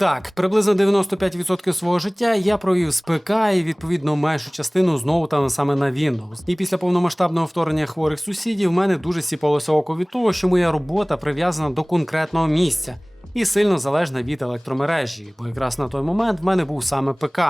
Так, приблизно 95% свого життя я провів з ПК і відповідно меншу частину знову там саме на Windows. І після повномасштабного вторгнення хворих сусідів в мене дуже сіпалося око від того, що моя робота прив'язана до конкретного місця і сильно залежна від електромережі, бо якраз на той момент в мене був саме ПК.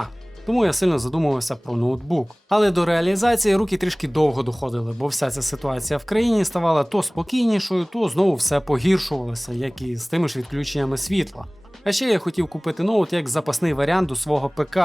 Тому я сильно задумувався про ноутбук. Але до реалізації руки трішки довго доходили, бо вся ця ситуація в країні ставала то спокійнішою, то знову все погіршувалося, як і з тими ж відключеннями світла. А ще я хотів купити ноут як запасний варіант до свого ПК.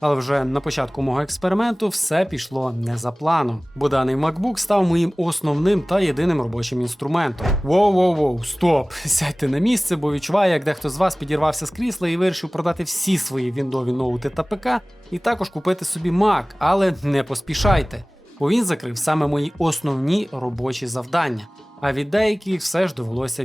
Але вже на початку мого експерименту все пішло не за планом, бо даний MacBook став моїм основним та єдиним робочим інструментом. Воу-воу-воу, стоп! Сядьте на місце, бо відчуваю, як дехто з вас підірвався з крісла і вирішив продати всі свої віндові ноути та ПК, і також купити собі Mac, але не поспішайте, бо він закрив саме мої основні робочі завдання. А від деяких все ж довелося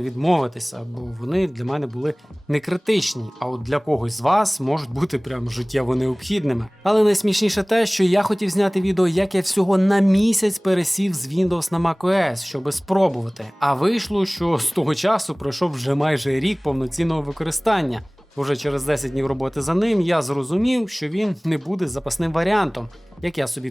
відмовитися, бо вони для мене були не критичні, а от для когось з вас можуть бути прям життєво необхідними. Але найсмішніше те, що я хотів зняти відео, як я всього на місяць пересів з Windows на macOS, щоби спробувати. А вийшло, що з того часу пройшов вже майже рік повноцінного використання. Вже через 10 днів роботи за ним я зрозумів, що він не буде запасним варіантом, як я собі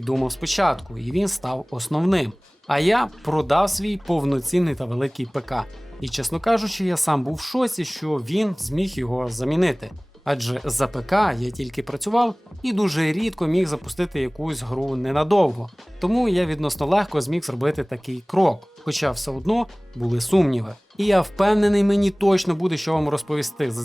думав спочатку, і він став основним. А я продав свій повноцінний та великий ПК. І чесно кажучи, я сам був в шоці, що він зміг його замінити. Адже за ПК я тільки працював і дуже рідко міг запустити якусь гру ненадовго. Тому я відносно легко зміг зробити такий крок, хоча все одно були сумніви. І я впевнений, мені точно буде що вам розповісти за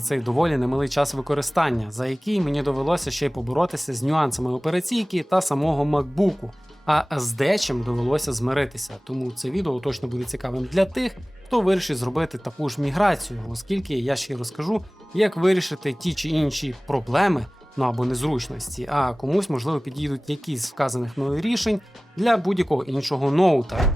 цей доволі немалий час використання, за який мені довелося ще й поборотися з нюансами операційки та самого макбуку. А з дечим довелося змиритися, тому це відео точно буде цікавим для тих, хто вирішить зробити таку ж міграцію, оскільки я ще й розкажу, як вирішити ті чи інші проблеми, ну або незручності, а комусь, можливо, підійдуть якісь вказаних мною рішень для будь-якого іншого ноута.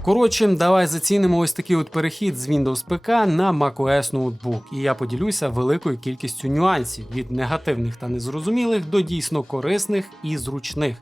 Коротше, давай зацінимо ось такий от перехід з Windows ПК на macOS ноутбук, і я поділюся великою кількістю нюансів від негативних та незрозумілих до дійсно корисних і зручних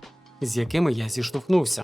з якими я зіштовхнувся.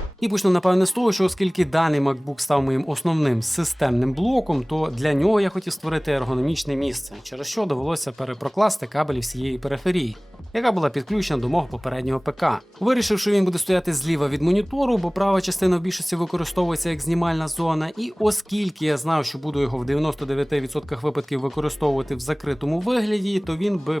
І почну напевне з того, що оскільки даний MacBook став моїм основним системним блоком, то для нього я хотів створити ергономічне місце, через що довелося перепрокласти кабелі всієї периферії, яка була підключена до мого попереднього ПК. Вирішив, що він буде стояти зліва від монітору, бо права частина в більшості використовується як знімальна зона. І оскільки я знав, що буду його в 99% випадків використовувати в закритому вигляді, то він би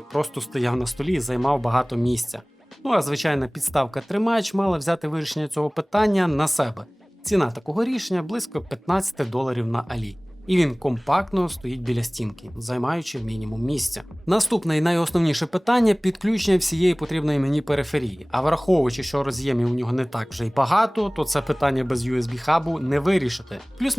просто стояв на столі і займав багато місця. Ну а звичайна підставка тримач мала взяти вирішення цього питання на себе. Ціна такого рішення близько 15 доларів на Алі. І він компактно стоїть біля стінки, займаючи мінімум місця. Наступне і найосновніше питання підключення всієї потрібної мені периферії. А враховуючи, що роз'ємів у нього не так вже й багато, то це питання без USB хабу не вирішити. Плюс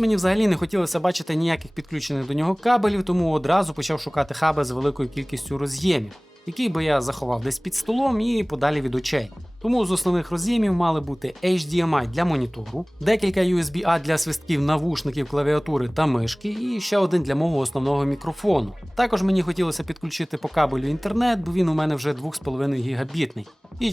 мені взагалі не хотілося бачити ніяких підключених до нього кабелів, тому одразу почав шукати хаби з великою кількістю роз'ємів який би я заховав десь під столом і подалі від очей. Тому з основних роз'ємів мали бути HDMI для монітору, декілька USB-A для свистків навушників, клавіатури та мишки, і ще один для мого основного мікрофону. Також мені хотілося підключити по кабелю інтернет, бо він у мене вже 2,5 гігабітний. І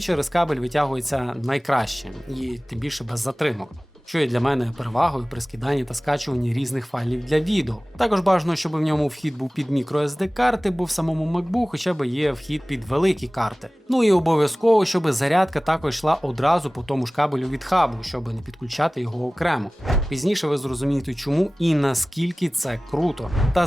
через кабель витягується найкраще, і тим більше без затримок що є для мене перевагою при скиданні та скачуванні різних файлів для відео. Також бажано, щоб в ньому вхід був під microSD карти, бо в самому MacBook хоча б є вхід під великі карти. Ну і обов'язково, щоб зарядка також йшла одразу по тому ж кабелю від хабу, щоб не підключати його окремо. Пізніше ви зрозумієте, чому і наскільки це круто. Та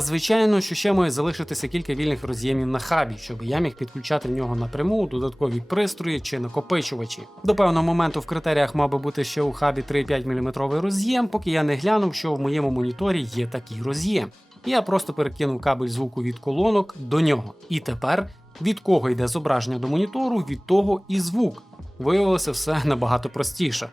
звичайно, що ще має залишитися кілька вільних роз'ємів на хабі, щоб я міг підключати в нього напряму додаткові пристрої чи накопичувачі. До певного моменту в критеріях мав би бути ще у хабі 3,5 мм роз'єм, поки я не глянув, що в моєму моніторі є такий роз'єм. Я просто перекинув кабель звуку від колонок до нього. І тепер від кого йде зображення до монітору, від того і звук. Виявилося все набагато простіше.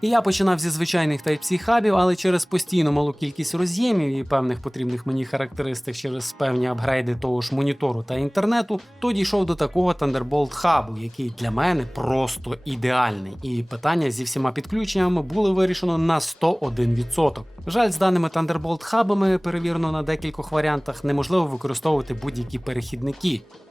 І я починав зі звичайних Type-C хабів, але через постійно малу кількість роз'ємів і певних потрібних мені характеристик через певні апгрейди того ж монітору та інтернету, то дійшов до такого Thunderbolt хабу, який для мене просто ідеальний. І питання зі всіма підключеннями було вирішено на 101%. Жаль, з даними Thunderbolt хабами, перевірено на декількох варіантах, неможливо використовувати будь-які перехідники,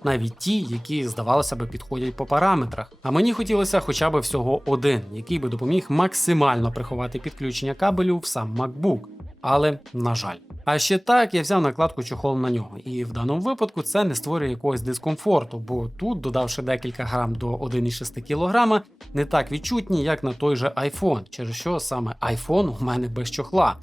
навіть ті, які здавалося би підходять по параметрах. А мені хотілося хоча б всього один, який би допоміг максимально приховати підключення кабелю в сам MacBook. Але на жаль. А ще так я взяв накладку чохол на нього, і в даному випадку це не створює якогось дискомфорту, бо тут, додавши декілька грам до 1,6 кг, не так відчутні, як на той же iPhone, через що саме iPhone у мене без чохла.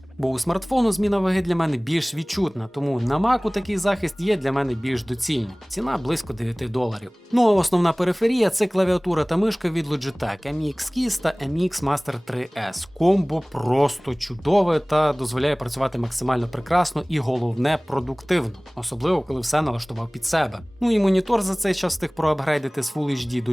Бо у смартфону зміна ваги для мене більш відчутна, тому на Mac такий захист є для мене більш доцільним. Ціна близько 9 доларів. Ну а основна периферія це клавіатура та мишка від Logitech MX Keys та MX Master 3S. Комбо просто чудове та дозволяє працювати максимально прекрасно і головне продуктивно, особливо коли все налаштував під себе. Ну і монітор за цей час встиг проапгрейдити з Full HD до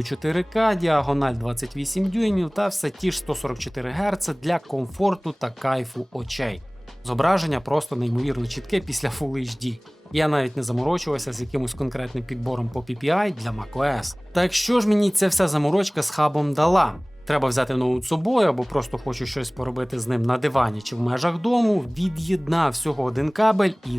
4К, діагональ 28 дюймів та все ті ж 144 Гц для комфорту та кайфу очей. Зображення просто неймовірно чітке після Full HD. Я навіть не заморочувався з якимось конкретним підбором по PPI для macOS. Так що ж мені ця вся заморочка з хабом дала? Треба взяти ноут з собою або просто хочу щось поробити з ним на дивані чи в межах дому, від'єднав всього один кабель і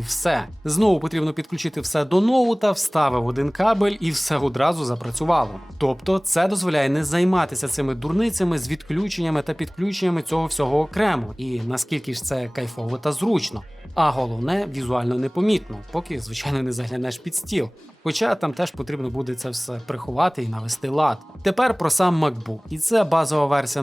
все. Знову потрібно підключити все до ноута, вставив один кабель і все одразу запрацювало. Тобто це дозволяє не займатися цими дурницями з відключеннями та підключеннями цього всього окремо, і наскільки ж це кайфово та зручно. А головне, візуально непомітно, поки, звичайно, не заглянеш під стіл. Хоча там теж потрібно буде це все приховати і навести лад. Тепер про сам MacBook. І це базова версія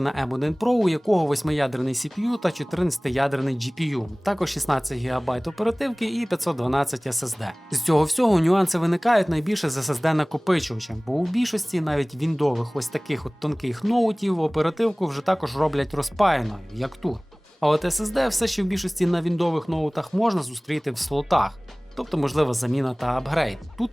на M1 Pro, у якого 8-ядерний CPU та 14-ядерний GPU, також 16 ГБ оперативки і 512 SSD. З цього всього нюанси виникають найбільше з SSD накопичувачем, бо у більшості навіть віндових ось таких от тонких ноутів оперативку вже також роблять розпаяною, як тут. А от SSD все ще в більшості на віндових ноутах можна зустріти в слотах, тобто можлива заміна та апгрейд. Тут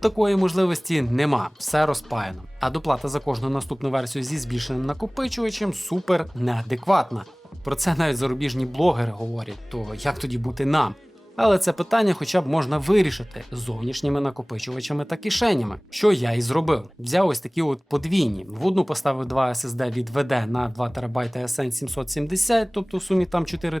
такої можливості нема, все розпаяно. А доплата за кожну наступну версію зі збільшеним накопичувачем супер неадекватна. Про це навіть зарубіжні блогери говорять, то як тоді бути нам? Але це питання хоча б можна вирішити зовнішніми накопичувачами та кишенями, що я і зробив. Взяв ось такі от подвійні. В одну поставив два SSD від VD на 2 ТБ SN 770, тобто в сумі там 4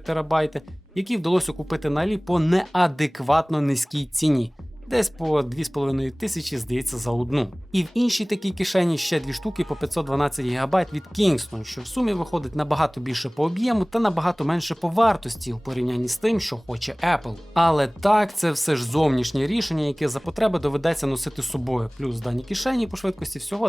ТБ, які вдалося купити на Алі по неадекватно низькій ціні. Десь по 2,5 тисячі, здається, за одну. І в іншій такій кишені ще дві штуки по 512 ГБ від Kingston, що в сумі виходить набагато більше по об'єму та набагато менше по вартості у порівнянні з тим, що хоче Apple. Але так, це все ж зовнішнє рішення, яке за потреби доведеться носити з собою, плюс в даній кишені по швидкості всього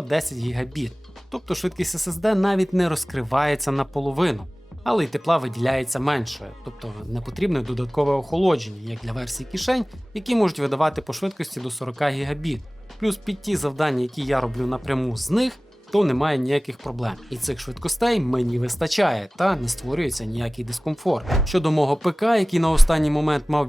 10 Гбіт. Тобто швидкість SSD навіть не розкривається наполовину але й тепла виділяється менше, тобто не потрібне додаткове охолодження, як для версій кишень, які можуть видавати по швидкості до 40 Гбіт. Плюс під ті завдання, які я роблю напряму з них, то немає ніяких проблем. І цих швидкостей мені вистачає та не створюється ніякий дискомфорт. Щодо мого ПК, який на останній момент мав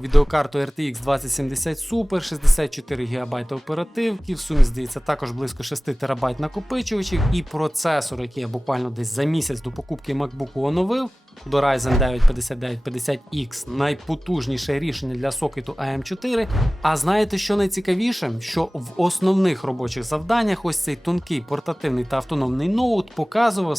відеокарту RTX 2070 Super, 64 ГБ оперативки, в сумі здається також близько 6 ТБ накопичувачів, і процесор, який я буквально десь за місяць до покупки MacBook оновив. До Ryzen 9 5950X найпотужніше рішення для сокету AM4. А знаєте, що найцікавіше? Що в основних робочих завданнях ось цей тонкий портативний та автономний ноут показував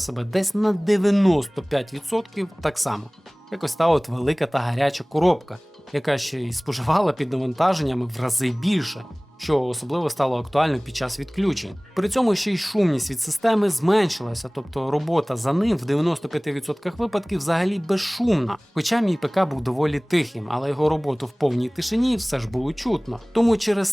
себе десь на 95% так само. Якось та от велика та гаряча коробка, яка ще й споживала під навантаженнями в рази більше що особливо стало актуально під час відключень. При цьому ще й шумність від системи зменшилася, тобто робота за ним в 95% випадків взагалі безшумна. Хоча мій ПК був доволі тихим, але його роботу в повній тишині все ж було чутно. Тому через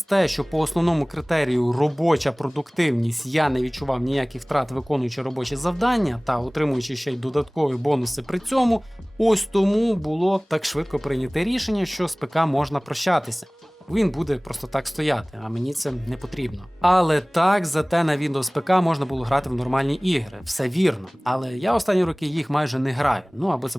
те, що по основному критерію робоча продуктивність я не відчував ніяких втрат, виконуючи робочі завдання та отримуючи ще й додаткові бонуси при цьому, ось тому було так швидко прийняте рішення, що з ПК можна прощатися він буде просто так стояти, а мені це не потрібно. Але так, зате на Windows ПК можна було грати в нормальні ігри, все вірно. Але я останні роки їх майже не граю. Ну або це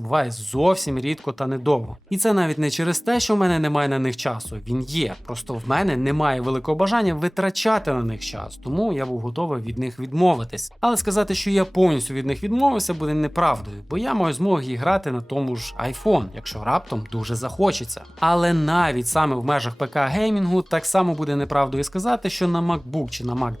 буває зовсім рідко та недовго. І це навіть не через те, що в мене немає на них часу. Він є. Просто в мене немає великого бажання витрачати на них час, тому я був готовий від них відмовитись. Але сказати, що я повністю від них відмовився, буде неправдою, бо я маю змогу їх грати на тому ж iPhone, якщо раптом дуже захочеться. Але навіть саме в межах ПК геймінгу так само буде неправдою сказати, що на MacBook чи на Mac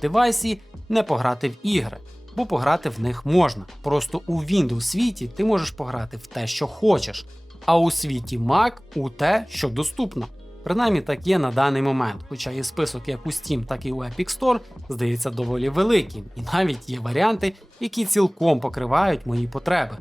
девайсі не пограти в ігри, бо пограти в них можна. Просто у Windows світі ти можеш пограти в те, що хочеш, а у світі Mac у те, що доступно. Принаймні так є на даний момент, хоча і список як у Steam, так і у Epic Store здається доволі великим, і навіть є варіанти, які цілком покривають мої потреби.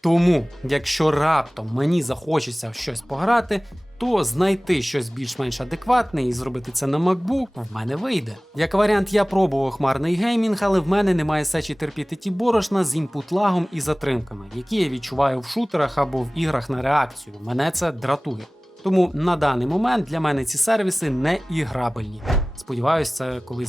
Тому, якщо раптом мені захочеться в щось пограти, то знайти щось більш-менш адекватне і зробити це на MacBook в мене вийде. Як варіант, я пробував хмарний геймінг, але в мене немає сечі терпіти ті борошна з імпут-лагом і затримками, які я відчуваю в шутерах або в іграх на реакцію. Мене це дратує. Тому на даний момент для мене ці сервіси не іграбельні. Сподіваюсь, це колись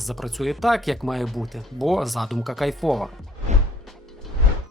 запрацює так, як має бути, бо задумка кайфова.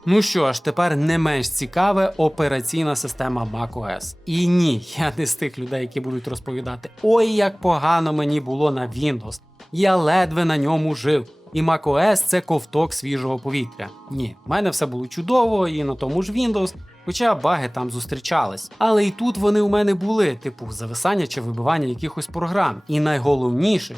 Ну що ж, тепер не менш цікаве операційна система macOS. І ні, я не з тих людей, які будуть розповідати: ой, як погано мені було на Windows. Я ледве на ньому жив. І macOS це ковток свіжого повітря. Ні, в мене все було чудово, і на тому ж Windows, хоча баги там зустрічались. Але і тут вони у мене були, типу зависання чи вибивання якихось програм. І найголовніше,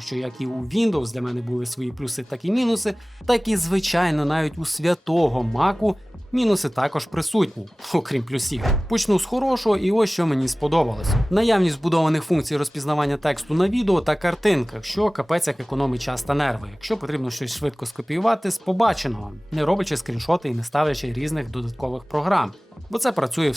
що як і у Windows для мене були свої плюси, так і мінуси, так і звичайно навіть у святого Маку Мінуси також присутні, окрім плюсів. Почну з хорошого, і ось що мені сподобалось: наявність збудованих функцій розпізнавання тексту на відео та картинках, що капець як економить час та нерви, якщо потрібно щось швидко скопіювати з побаченого, не роблячи скріншоти і не ставлячи різних додаткових програм, бо це працює в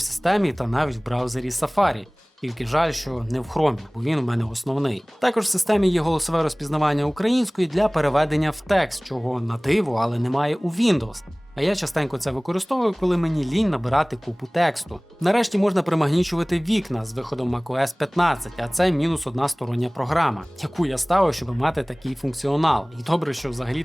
системі та навіть в браузері Safari. Тільки жаль, що не в хромі, бо він у мене основний. Також в системі є голосове розпізнавання української для переведення в текст, чого на диво, але немає у Windows. А я частенько це використовую, коли мені лінь набирати купу тексту. Нарешті можна примагнічувати вікна з виходом macOS 15, а це мінус одна стороння програма, яку я ставив, щоб мати такий функціонал. І добре, що взагалі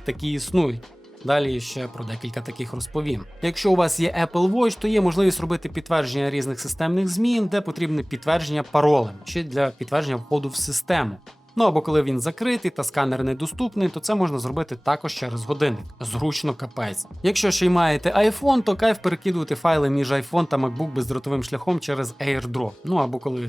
такі існують. Далі ще про декілька таких розповім. Якщо у вас є Apple Watch, то є можливість робити підтвердження різних системних змін, де потрібне підтвердження паролем чи для підтвердження входу в систему. Ну або коли він закритий та сканер недоступний, то це можна зробити також через годинник. Зручно капець. Якщо ще й маєте iPhone, то кайф перекидувати файли між iPhone та MacBook бездротовим шляхом через AirDrop. Ну або коли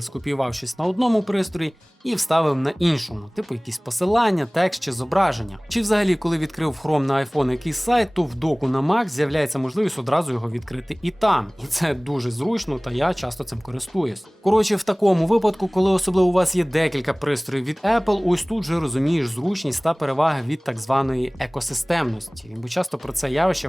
скопіював щось на одному пристрої і вставив на іншому, типу якісь посилання, текст чи зображення. Чи взагалі, коли відкрив Chrome на iPhone якийсь сайт, то в доку на Mac з'являється можливість одразу його відкрити і там. І це дуже зручно, та я часто цим користуюсь. Коротше, в такому випадку, коли особливо у вас є декілька пристроїв від Apple, Apple ось тут же розумієш зручність та переваги від так званої екосистемності. Бо часто про це явище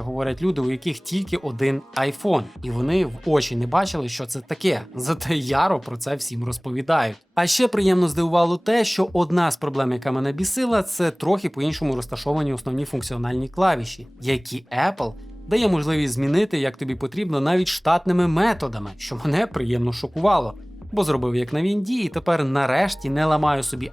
говорять люди, у яких тільки один iPhone, і вони в очі не бачили, що це таке. Зате яро про це всім розповідають. А ще приємно здивувало те, що одна з проблем, яка мене бісила, це трохи по-іншому розташовані основні функціональні клавіші, які Apple. Дає можливість змінити, як тобі потрібно, навіть штатними методами, що мене приємно шокувало бо зробив як на Вінді, і тепер нарешті не ламаю собі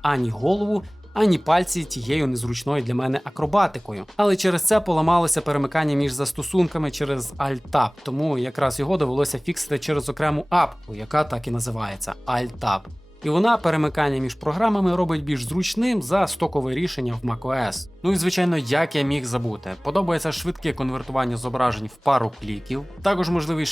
ані голову, ані пальці тією незручною для мене акробатикою. Але через це поламалося перемикання між застосунками через Alt-Tab, тому якраз його довелося фіксити через окрему апку, яка так і називається Alt-Tab і вона перемикання між програмами робить більш зручним за стокове рішення в macOS. Ну і звичайно, як я міг забути, подобається швидке конвертування зображень в пару кліків, також можливість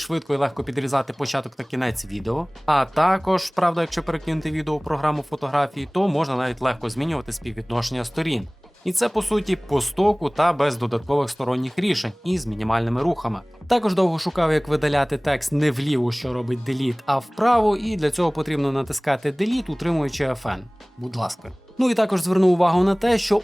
швидко і легко підрізати початок та кінець відео. А також, правда, якщо перекинути відео в програму фотографії, то можна навіть легко змінювати співвідношення сторін. І це по суті по стоку та без додаткових сторонніх рішень і з мінімальними рухами. Також довго шукав, як видаляти текст не вліво, що робить Delete, а вправо, і для цього потрібно натискати Delete, утримуючи FN. Будь ласка. Ну і також звернув увагу на те, що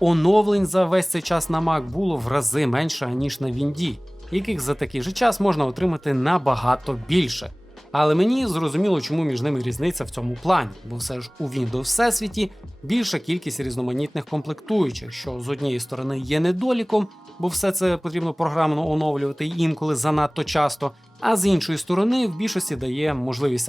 оновлень за весь цей час на Mac було в рази менше, ніж на Вінді, яких за такий же час можна отримати набагато більше. Але мені зрозуміло, чому між ними різниця в цьому плані, бо все ж у Windows Всесвіті більша кількість різноманітних комплектуючих, що з однієї сторони є недоліком, бо все це потрібно програмно оновлювати інколи занадто часто. А з іншої сторони, в більшості дає можливість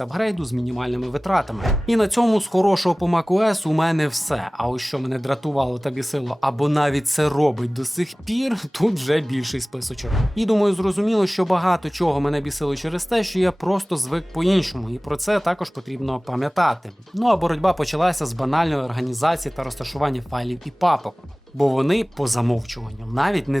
апгрейду з мінімальними витратами. І на цьому з хорошого по macOS у мене все. А ось що мене дратувало та бісило, або навіть це робить до сих пір, тут вже більший списочок. І думаю, зрозуміло, що багато чого мене бісило через те, що я просто звик по-іншому, і про це також потрібно пам'ятати. Ну а боротьба почалася з банальної організації та розташування файлів і папок бо вони по замовчуванню навіть не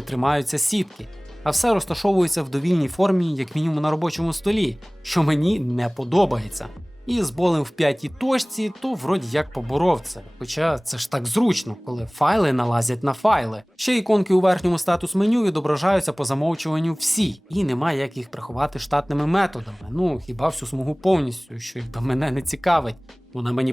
тримаються сітки, а все розташовується в довільній формі, як мінімум на робочому столі, що мені не подобається. І з болем в п'ятій точці, то вроді як поборов це. Хоча це ж так зручно, коли файли налазять на файли. Ще іконки у верхньому статус меню відображаються по замовчуванню всі, і немає як їх приховати штатними методами. Ну хіба всю смугу повністю, що якби мене не цікавить. Вона мені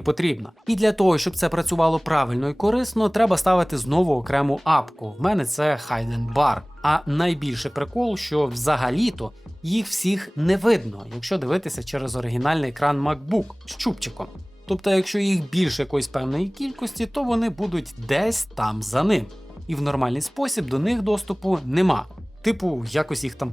потрібна. І для того, щоб це працювало правильно і корисно, треба ставити знову окрему апку. В мене це Hidden Bar. А найбільше прикол, що взагалі-то їх всіх не видно, якщо дивитися через оригінальний екран MacBook з чубчиком. Тобто, якщо їх більше якоїсь певної кількості, то вони будуть десь там за ним. І в нормальний спосіб до них доступу нема. Типу, якось їх там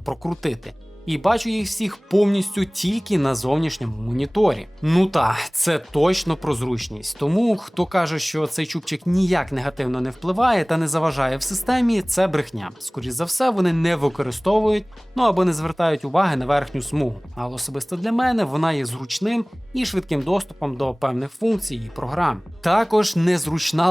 прокрутити. І бачу їх всіх повністю тільки на зовнішньому моніторі. Ну та це точно про зручність. Тому хто каже, що цей чубчик ніяк негативно не впливає та не заважає в системі, це брехня. Скоріше за все, вони не використовують, ну або не звертають уваги на верхню смугу. Але особисто для мене вона є зручним і швидким доступом до певних функцій і програм. Також незручна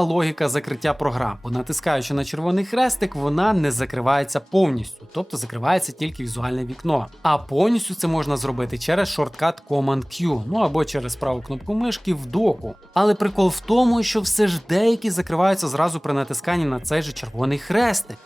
логіка закриття програм, бо натискаючи на червоний хрестик, вона не закривається повністю, тобто закривається тільки візуальне вікно. А повністю це можна зробити через шорткат Command-Q, ну або через праву кнопку мишки в доку. Але прикол в тому, що все ж деякі закриваються зразу при натисканні на цей же червоний хрестик.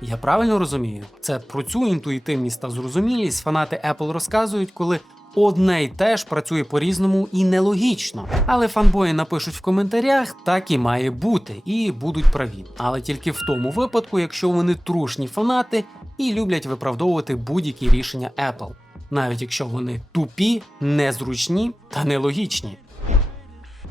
Я правильно розумію? Це про цю інтуїтивність та зрозумілість фанати Apple розказують, коли одне й те ж працює по-різному і нелогічно. Але фанбої напишуть в коментарях, так і має бути, і будуть праві. Але тільки в тому випадку, якщо вони трушні фанати і люблять виправдовувати будь-які рішення Apple, навіть якщо вони тупі, незручні та нелогічні.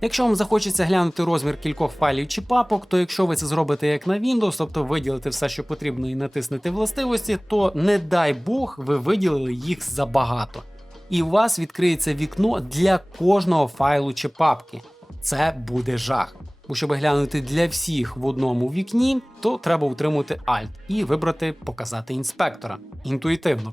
Якщо вам захочеться глянути розмір кількох файлів чи папок, то якщо ви це зробите як на Windows, тобто виділите все, що потрібно, і натиснете властивості, то не дай Бог ви виділили їх забагато. І у вас відкриється вікно для кожного файлу чи папки. Це буде жах. Бо щоб глянути для всіх в одному вікні, то треба утримувати Alt і вибрати Показати інспектора. Інтуїтивно,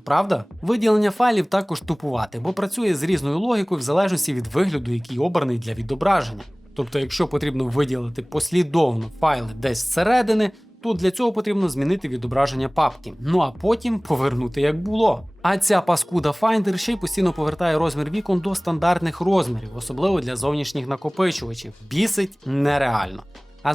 правда? Виділення файлів також тупувати, бо працює з різною логікою в залежності від вигляду, який обраний для відображення. Тобто, якщо потрібно виділити послідовно файли десь зсередини, то для цього потрібно змінити відображення папки, ну а потім повернути як було. А ця паскуда Finder ще й постійно повертає розмір вікон до стандартних розмірів, особливо для зовнішніх накопичувачів. Бісить нереально. А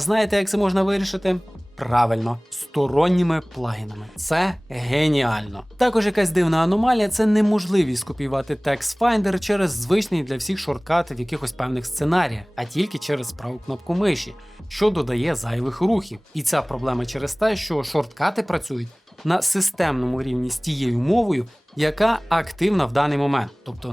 знаєте, як це можна вирішити? Правильно, сторонніми плагінами. Це геніально. Також якась дивна аномалія це неможливість скопіювати текст Finder через звичний для всіх шорткат в якихось певних сценаріях, а тільки через праву кнопку миші, що додає зайвих рухів. І ця проблема через те, що шорткати працюють на системному рівні з тією мовою, яка активна в даний момент. Тобто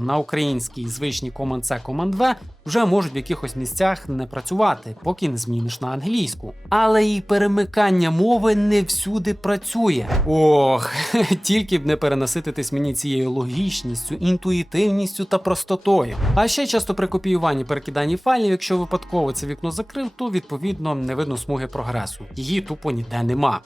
на українській звичній Command-C, Command-V вже можуть в якихось місцях не працювати, поки не зміниш на англійську. Але і перемикання мови не всюди працює. Ох, тільки б не перенасититись мені цією логічністю, інтуїтивністю та простотою. А ще часто при копіюванні перекиданні файлів, якщо випадково це вікно закрив, то відповідно не видно смуги прогресу. Її тупо ніде нема,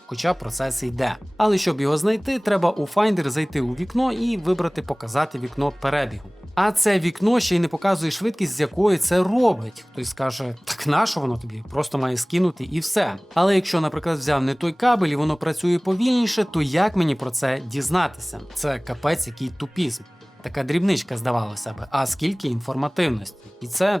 хоча процес йде. Але щоб його знайти, треба у Finder зайти у вікно і вибрати показати вікно перебігу. А це вікно ще й не показує швидкість, з якої це робить. Хтось скаже, так нащо воно тобі? Просто має скинути і все. Але якщо, наприклад, взяв не той кабель і воно працює повільніше, то як мені про це дізнатися? Це капець, який тупізм. Така дрібничка здавалося б, а скільки інформативності. І це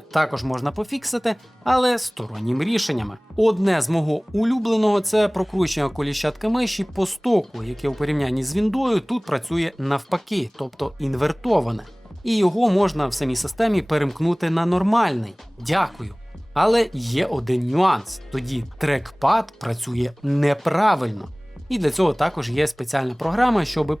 також можна пофіксити, але сторонніми рішеннями. Одне з мого улюбленого це прокручення коліщатка миші по стоку, яке у порівнянні з Віндою тут працює навпаки, тобто інвертоване. І його можна в самій системі перемкнути на нормальний. Дякую. Але є один нюанс: тоді трекпад працює неправильно. І для цього також є спеціальна програма, щоб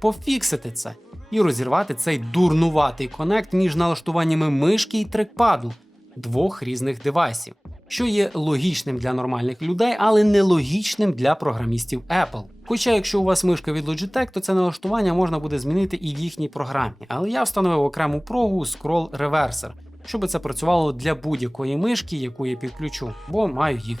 пофіксити це і розірвати цей дурнуватий конект між налаштуваннями мишки і трекпаду двох різних девайсів, що є логічним для нормальних людей, але нелогічним для програмістів Apple. Хоча, якщо у вас мишка від Logitech, то це налаштування можна буде змінити і в їхній програмі. Але я встановив окрему прогу Scroll Reverser, щоб це працювало для будь-якої мишки, яку я підключу, бо маю їх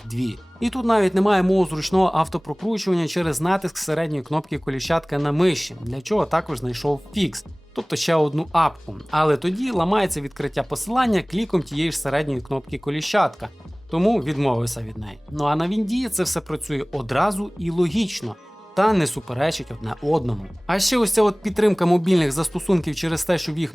дві. І тут навіть немає мого зручного автопрокручування через натиск середньої кнопки коліщатка на миші, для чого також знайшов фікс. Тобто ще одну апку, але тоді ламається відкриття посилання кліком тієї ж середньої кнопки коліщатка, тому відмовився від неї. Ну а на Вінді це все працює одразу і логічно. Та не суперечить одне одному. А ще ось ця от підтримка мобільних застосунків через те, що в їх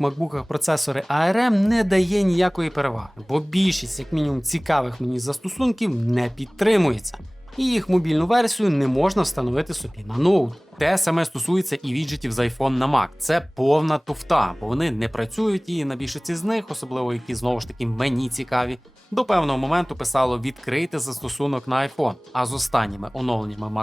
макбуках процесори ARM не дає ніякої переваги, бо більшість, як мінімум, цікавих мені застосунків не підтримується. І їх мобільну версію не можна встановити собі на ноут. Те саме стосується і віджитів з iPhone на Mac. Це повна туфта, бо вони не працюють і на більшості з них, особливо які знову ж таки мені цікаві, до певного моменту писало відкрити застосунок на iPhone, а з останніми оновленнями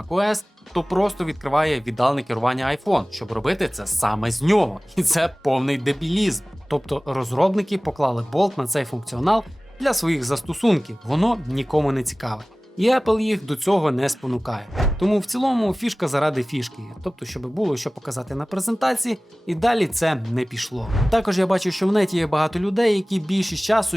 macOS то просто відкриває віддалене керування iPhone, щоб робити це саме з нього. І це повний дебілізм. Тобто розробники поклали болт на цей функціонал для своїх застосунків, воно нікому не цікаве. І Apple їх до цього не спонукає. Тому в цілому фішка заради фішки, тобто, щоб було що показати на презентації, і далі це не пішло. Також я бачу, що в неті є багато людей, які більшість часу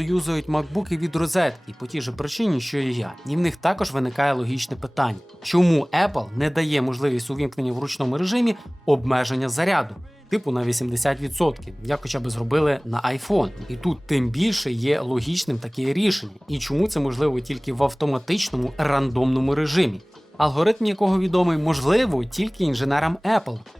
юзають макбуки від розетки по тій же причині, що і я. І в них також виникає логічне питання: чому Apple не дає можливість увімкнення в ручному режимі обмеження заряду? Типу на 80%, як хоча б зробили на iPhone. І тут тим більше є логічним таке рішення. І чому це можливо тільки в автоматичному рандомному режимі? Алгоритм якого відомий можливо тільки інженерам Apple.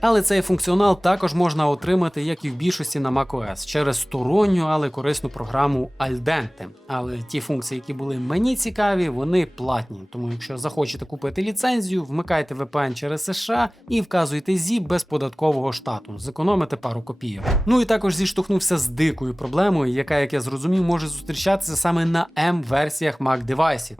Але цей функціонал також можна отримати, як і в більшості на macOS, через сторонню, але корисну програму Aldente. Але ті функції, які були мені цікаві, вони платні. Тому, якщо захочете купити ліцензію, вмикайте VPN через США і вказуйте ZIP без податкового штату, зекономите пару копійок. Ну і також зіштовхнувся з дикою проблемою, яка, як я зрозумів, може зустрічатися саме на M-версіях Mac девайсів,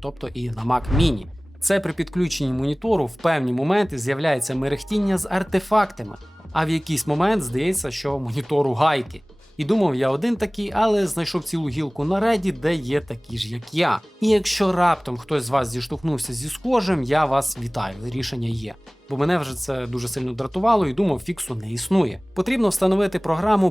тобто і на Mac Mini. Це при підключенні монітору в певні моменти з'являється мерехтіння з артефактами, а в якийсь момент здається, що монітору гайки. І думав, я один такий, але знайшов цілу гілку на реді, де є такі ж, як я. І якщо раптом хтось з вас зіштовхнувся зі схожим, я вас вітаю. Рішення є. Бо мене вже це дуже сильно дратувало і думав, фіксу не існує. Потрібно встановити програму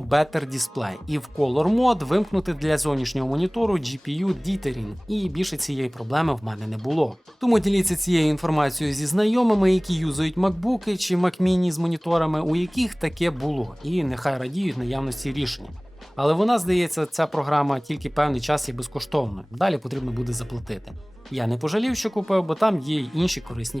Better Display і в Color Mode вимкнути для зовнішнього монітору GPU Dithering, і більше цієї проблеми в мене не було. Тому діліться цією інформацією зі знайомими, які юзають MacBook чи Mac Mini з моніторами, у яких таке було, і нехай радіють наявності рішення. Але вона, здається, ця програма тільки певний час є безкоштовною. Далі потрібно буде заплатити. Я не пожалів, що купив, бо там є й інші корисні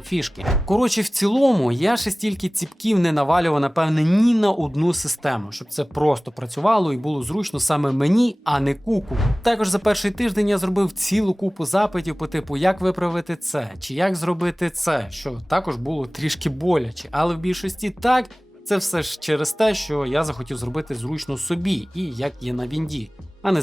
фішки. Коротше, в цілому, я ще стільки ціпків не навалював, напевне, ні на одну систему, щоб це просто працювало і було зручно саме мені, а не куку. Також за перший тиждень я зробив цілу купу запитів по типу, як виправити це, чи як зробити це, що також було трішки боляче, але в більшості так. Це все ж через те, що я захотів зробити зручно собі і як є на Вінді, а не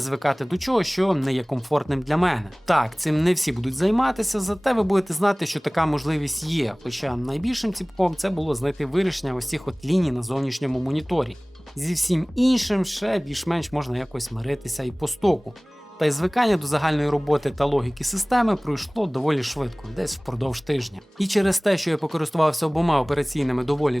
звикати до чого, що не є комфортним для мене. Так, цим не всі будуть займатися, зате ви будете знати, що така можливість є. Хоча найбільшим ціпком це було знайти вирішення ось цих от ліній на зовнішньому моніторі. Зі всім іншим ще більш-менш можна якось миритися і по стоку. Та й звикання до загальної роботи та логіки системи пройшло доволі швидко, десь впродовж тижня. І через те, що я покористувався обома операційними доволі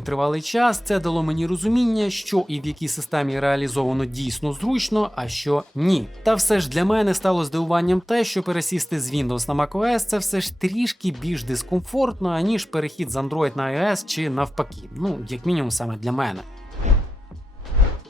тривалий час, це дало мені розуміння, що і в якій системі реалізовано дійсно зручно, а що ні. Та все ж для мене стало здивуванням те, що пересісти з Windows на macOS це все ж трішки більш дискомфортно, аніж перехід з Android на iOS чи навпаки. Ну, як мінімум саме для мене.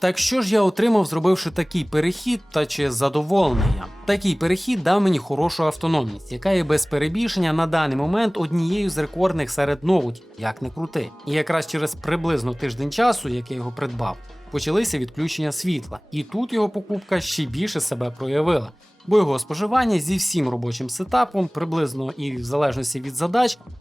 Так що ж я отримав, зробивши такий перехід, та чи задоволений я? Такий перехід дав мені хорошу автономність, яка є без перебільшення на даний момент однією з рекордних серед ноутів, як не крути. І якраз через приблизно тиждень часу, як я його придбав, почалися відключення світла, і тут його покупка ще більше себе проявила. Бо його споживання зі всім робочим сетапом, приблизно і в залежності від задач,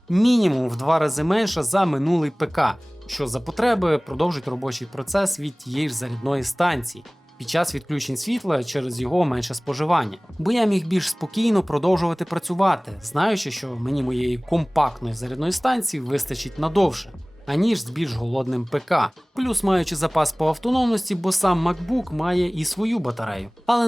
мінімум в два рази менше за минулий ПК, що за потреби продовжить робочий процес від тієї ж зарядної станції під час відключень світла через його менше споживання. Бо я міг більш спокійно продовжувати працювати, знаючи, що мені моєї компактної зарядної станції вистачить надовше. Аніж з більш голодним ПК, плюс маючи запас по автономності, бо сам MacBook має і свою батарею. Але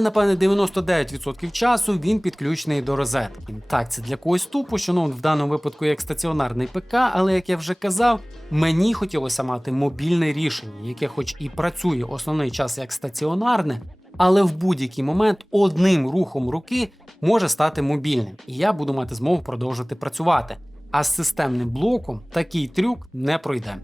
напевне 99% часу він підключений до розетки. Так, це для когось тупо, що ну в даному випадку як стаціонарний ПК, але як я вже казав, мені хотілося мати мобільне рішення, яке, хоч і працює основний час як стаціонарне, але в будь-який момент одним рухом руки може стати мобільним, і я буду мати змогу продовжувати працювати. А з системним блоком такий трюк не пройде.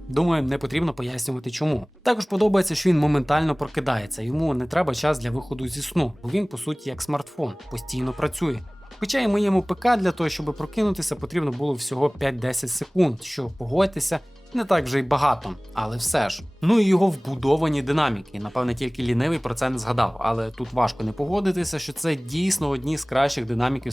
Думаю, не потрібно пояснювати чому. Також подобається, що він моментально прокидається, йому не треба час для виходу зі сну, бо він, по суті, як смартфон, постійно працює. Хоча і моєму ПК для того, щоб прокинутися, потрібно було всього 5-10 секунд, що погодьтеся, не так вже й багато, але все ж. Ну і його вбудовані динаміки. Напевне, тільки лінивий про це не згадав, але тут важко не погодитися, що це дійсно одні з кращих динаміків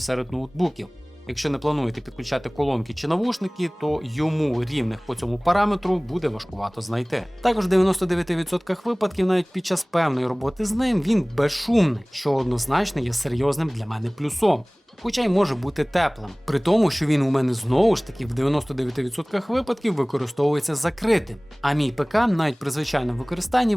серед ноутбуків. Якщо не плануєте підключати колонки чи навушники, то йому рівних по цьому параметру буде важкувато знайти. Також в 99% випадків, навіть під час певної роботи з ним, він безшумний, що однозначно є серйозним для мене плюсом. Хоча й може бути теплим, при тому, що він у мене знову ж таки в 99% випадків використовується закритим, а мій ПК навіть при звичайному використанні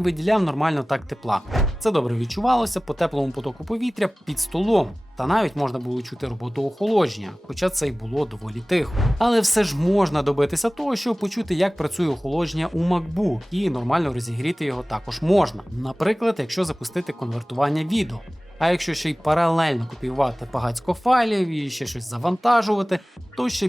виділяв нормально так тепла. Це добре відчувалося по теплому потоку повітря під столом, та навіть можна було чути роботу охолодження, хоча це й було доволі тихо. Але все ж можна добитися того, щоб почути, як працює охолодження у MacBook, і нормально розігріти його також можна. Наприклад, якщо запустити конвертування відео. А якщо ще й паралельно копіювати багатько файлів і ще щось завантажувати, то ще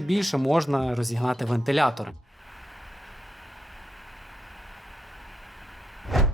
більше можна розігнати вентилятори.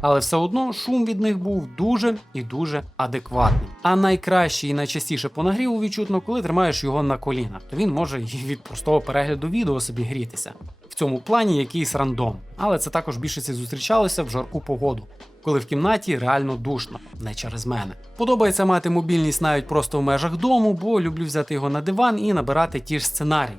Але все одно шум від них був дуже і дуже адекватний. А найкраще і найчастіше по нагріву відчутно, коли тримаєш його на колінах, то він може і від простого перегляду відео собі грітися. В цьому плані якийсь рандом. Але це також більшості зустрічалося в жарку погоду, коли в кімнаті реально душно, не через мене. Подобається мати мобільність навіть просто в межах дому, бо люблю взяти його на диван і набирати ті ж сценарії.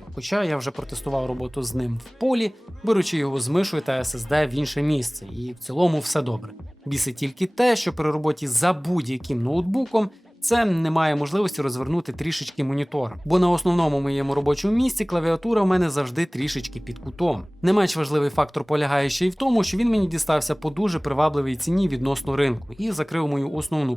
Хоча я вже протестував роботу з ним в полі, беручи його з мишою та SSD в інше місце, і в цілому все добре. Бісить тільки те, що при роботі за будь-яким ноутбуком це не має можливості розвернути трішечки монітор, бо на основному моєму робочому місці клавіатура в мене завжди трішечки під кутом. Не менш важливий фактор полягає ще й в тому, що він мені дістався по дуже привабливій ціні відносно ринку і закрив мою основну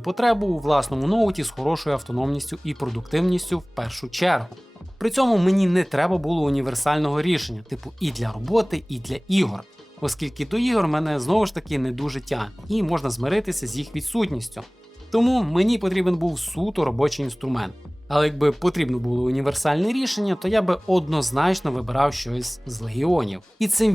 потребу у власному ноуті з хорошою автономністю і продуктивністю в першу чергу. При цьому мені не треба було універсального рішення, типу і для роботи, і для ігор. Оскільки до ігор мене знову ж таки не дуже тягне, і можна змиритися з їх відсутністю. Тому мені потрібен був суто робочий інструмент. Але якби потрібно було універсальне рішення, то я би однозначно вибирав щось з легіонів. І цим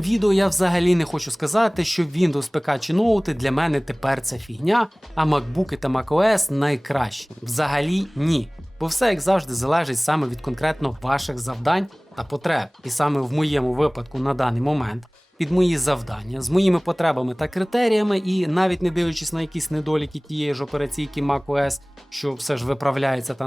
відео я взагалі не хочу сказати, що Windows ПК чи ноути для мене тепер це фігня, а MacBook та macOS найкращі. Взагалі ні. Бо все як завжди залежить саме від конкретно ваших завдань та потреб. І саме в моєму випадку на даний момент під мої завдання з моїми потребами та критеріями, і навіть не дивлячись на якісь недоліки тієї ж операційки macOS, що все ж виправляється та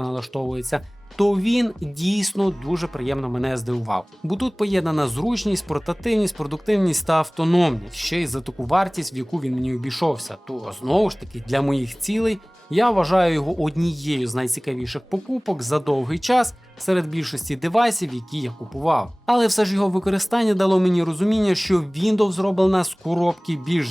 налаштовується, то він дійсно дуже приємно мене здивував. Бо тут поєднана зручність, портативність, продуктивність та автономність, ще й за таку вартість, в яку він мені обійшовся. То знову ж таки для моїх цілей я вважаю його однією з найцікавіших покупок за довгий час серед більшості девайсів, які я купував. Але все ж його використання дало мені розуміння, що Windows зроблена з коробки більш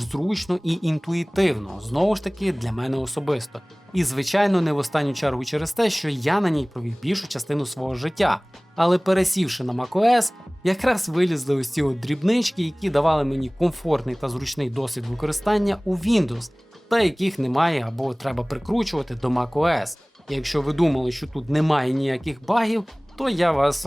зручно і інтуїтивно, знову ж таки для мене особисто. І, звичайно, не в останню чергу через те, що я на ній провів більшу частину свого життя. Але пересівши на macOS, якраз вилізли ось ці от дрібнички, які давали мені комфортний та зручний досвід використання у Windows, та яких немає або треба прикручувати до macOS. Якщо ви думали, що тут немає ніяких багів, то я вас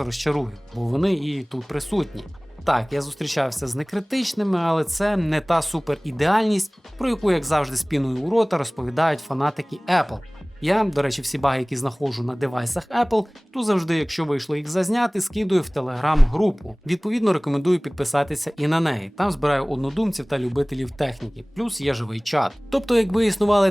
розчарую, бо вони і тут присутні. Так, я зустрічався з некритичними, але це не та суперідеальність, про яку, як завжди, спіною у рота розповідають фанатики Apple. Я, до речі, всі баги, які знаходжу на девайсах Apple, то завжди, якщо вийшло їх зазняти, скидую в телеграм-групу. Відповідно, рекомендую підписатися і на неї. Там збираю однодумців та любителів техніки, плюс є живий чат. Тобто, якби існували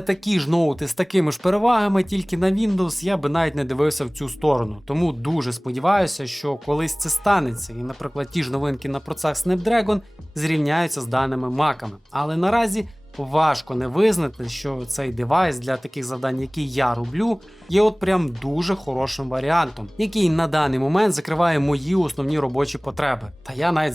такі ж ноути з такими ж перевагами, тільки на Windows, я би навіть не дивився в цю сторону. Тому дуже сподіваюся, що колись це станеться, і, наприклад, ті ж новинки на процесах Snapdragon зрівняються з даними маками. Але наразі. Важко не визнати, що цей девайс для таких завдань, які я роблю, є от прям дуже хорошим варіантом, який на даний момент закриває мої основні робочі потреби. Та я навіть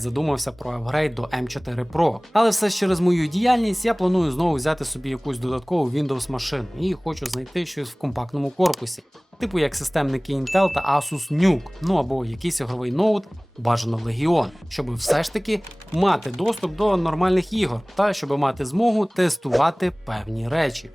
задумався про апгрейд до M4 Pro. Але все через мою діяльність я планую знову взяти собі якусь додаткову Windows машину і хочу знайти щось в компактному корпусі, типу як системники Intel та Asus Nuke, ну або якийсь ігровий ноут, бажано Legion, щоб все ж таки мати доступ до нормальних ігор та щоб мати змогу тестувати певні речі.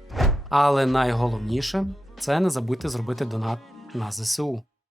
Але найголовніше це не забудьте зробити донат на ЗСУ.